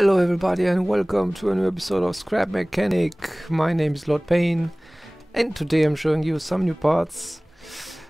Hello everybody and welcome to a new episode of Scrap Mechanic. My name is Lord Pain and today I'm showing you some new parts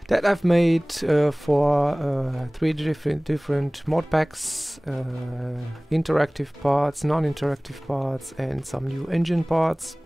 that I've made uh, for uh, three different different mod packs, uh, interactive parts, non-interactive parts and some new engine parts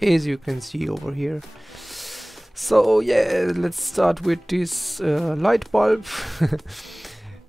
as you can see over here. So yeah, let's start with this uh, light bulb.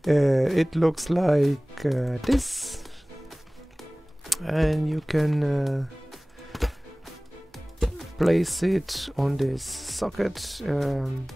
Uh, it looks like uh, this and you can uh, place it on this socket um,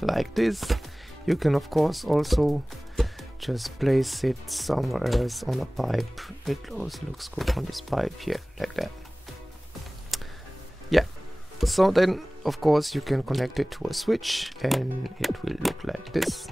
like this. You can of course also just place it somewhere else on a pipe. It also looks good on this pipe here like that. Yeah. So then of course you can connect it to a switch and it will look like this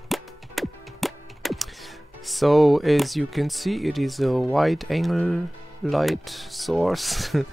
so as you can see it is a wide angle light source.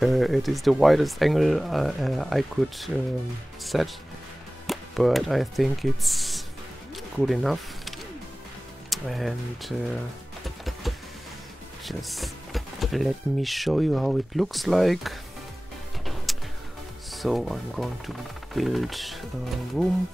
Uh, it is the widest angle uh, uh, I could um, set but I think it's good enough. And uh, just let me show you how it looks like. So I'm going to build a room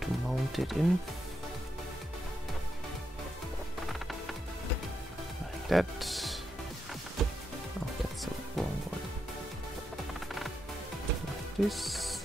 to mount it in that. Oh that's a wrong one. Like this.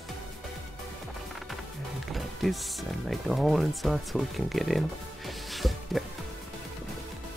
And like this and make a hole inside so we can get in. Yeah.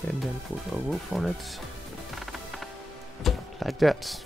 And then put a roof on it. Like that.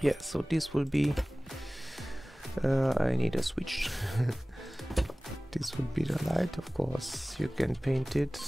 Yeah so this will be uh, I need a switch. This would be the light of course. You can paint it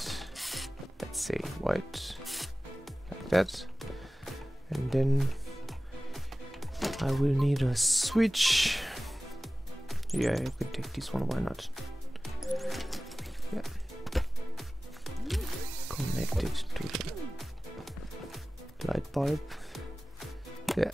let's say white like that. And then I will need a switch. Yeah you can take this one why not? Yeah. Connect it to the light bulb. Yeah.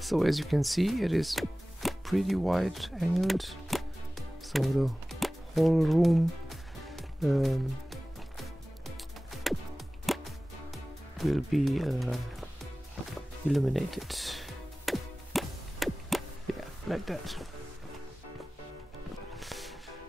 So as you can see it is pretty wide angled so the whole room um, will be uh, illuminated. Yeah like that.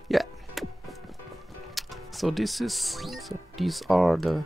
Yeah. So this is so these are the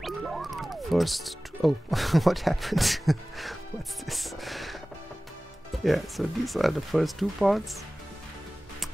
first oh what happened? What's this? Yeah so these are the first two parts.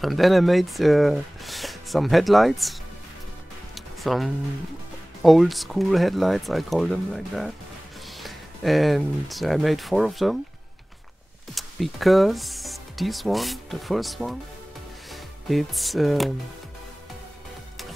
And then I made uh, some headlights. Some old school headlights I call them like that and I made four of them because this one the first one it's um,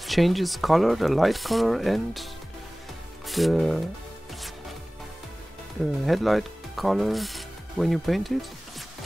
changes color the light color and the uh, headlight color when you paint it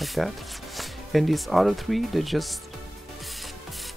like that and these other three they just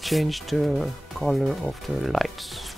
change the color of the lights.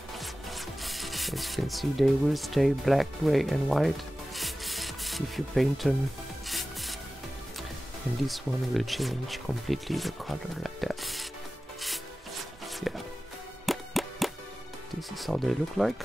As you can see they will stay black, gray and white if you paint them and this one will change completely the color like that. Yeah. This is how they look like.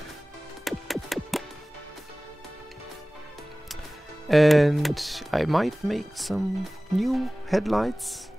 And I might make some new headlights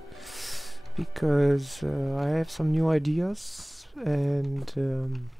because uh, I have some new ideas and um,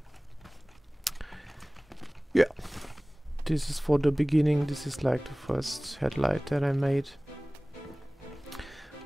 yeah. This is for the beginning. This is like the first headlight that I made.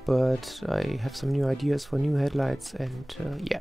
But I have some new ideas for new headlights and uh, yeah.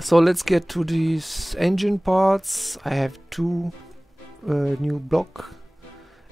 So let's get to these engine parts. I have two uh, new block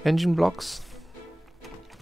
engine blocks.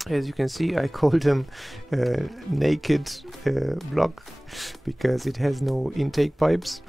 As you can see I call them uh, naked uh, block because it has no intake pipes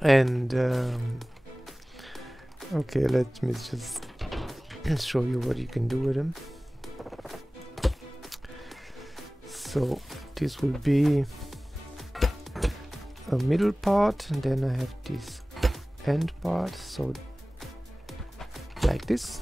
and um, okay let me just show you what you can do with them so this will be a middle part and then I have this end part so like this.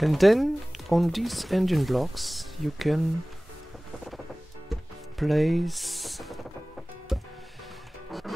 And then on these engine blocks you can place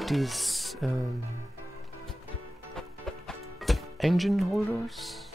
these um, engine holders?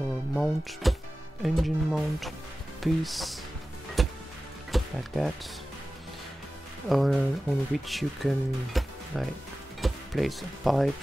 Or mount engine mount piece? Like that. Uh, on which you can like place a pipe?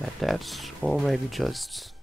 Like that. Or maybe just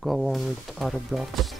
go on with other blocks.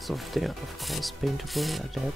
So they are of course paintable like that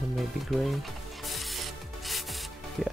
or maybe gray yeah.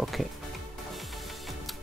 Okay.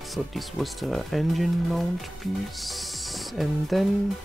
So this was the engine mount piece and then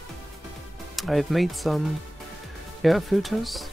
I've made some air filters.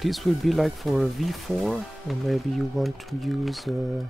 This will be like for a V4 or maybe you want to use uh,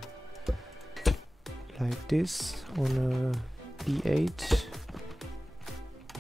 like this on a V8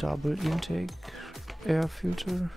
double intake air filter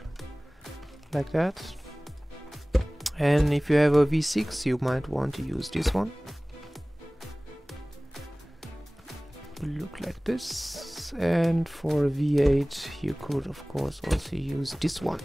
like that. And if you have a V6 you might want to use this one. Look like this. And for a V8 you could of course also use this one.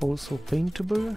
Also paintable.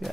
Yeah.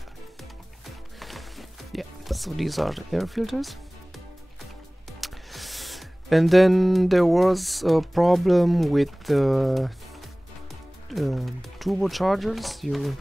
Yeah so these are the air filters and then there was a problem with the um, turbochargers. You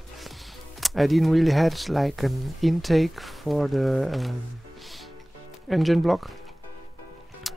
I didn't really had like an intake for the um, engine block.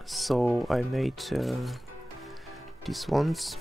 So I made uh, these ones.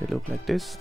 They look like this.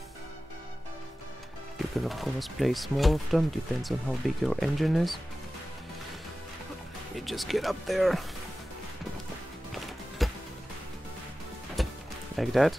You can of course place more of them. Depends on how big your engine is you just get up there. Like that.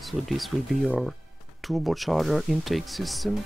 So this will be your turbocharger intake system.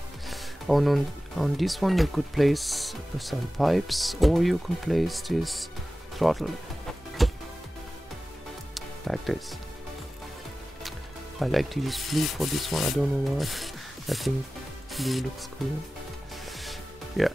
On, on on this one you could place some pipes or you can place this throttle. Like this. I like to use blue for this one. I don't know why. I think blue looks cool. Yeah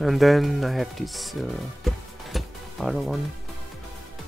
and then I have this uh, other one.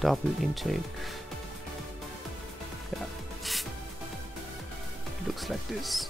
Double intake. Yeah. Looks like this.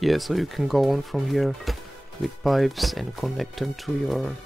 Yeah so you can go on from here with pipes and connect them to your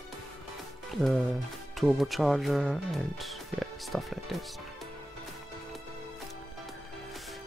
uh, turbocharger and yeah stuff like this.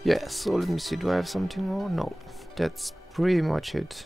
Yeah so let me see. Do I have something more? No. That's pretty much it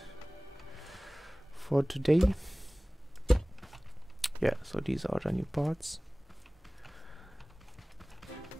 for today. Yeah so these are the new parts.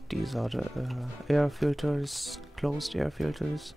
These are the uh, air filters closed air filters.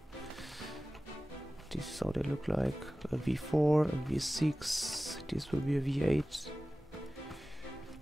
This is how they look like. A v4 a v6 this will be a v8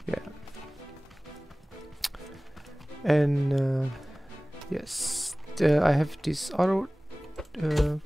yeah. And uh, yes uh, I have this other uh,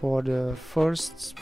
for the first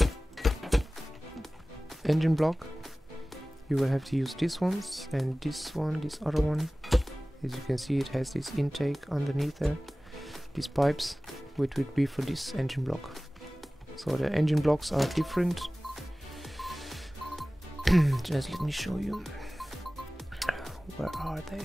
engine block. You will have to use these ones and this one this other one. As you can see it has this intake underneath there these pipes which would be for this engine block. So the engine blocks are different. Just let me show you. Where are they?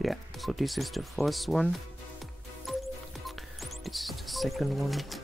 Yeah so this is the first one. This is the second one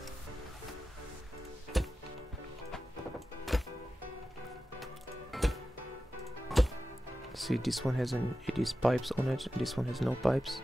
see this one has an it is pipes on it. This one has no pipes.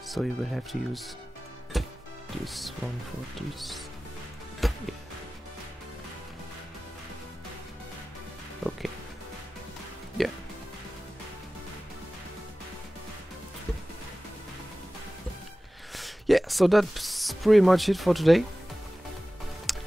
So you will have to use this one for this. Yeah. okay. Yeah. Yeah so that's pretty much it for today.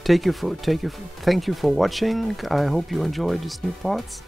Take you for take you for, thank you for watching. I hope you enjoyed these new parts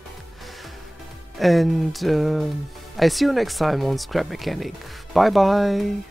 and uh, I see you next time on Scrap Mechanic. Bye bye!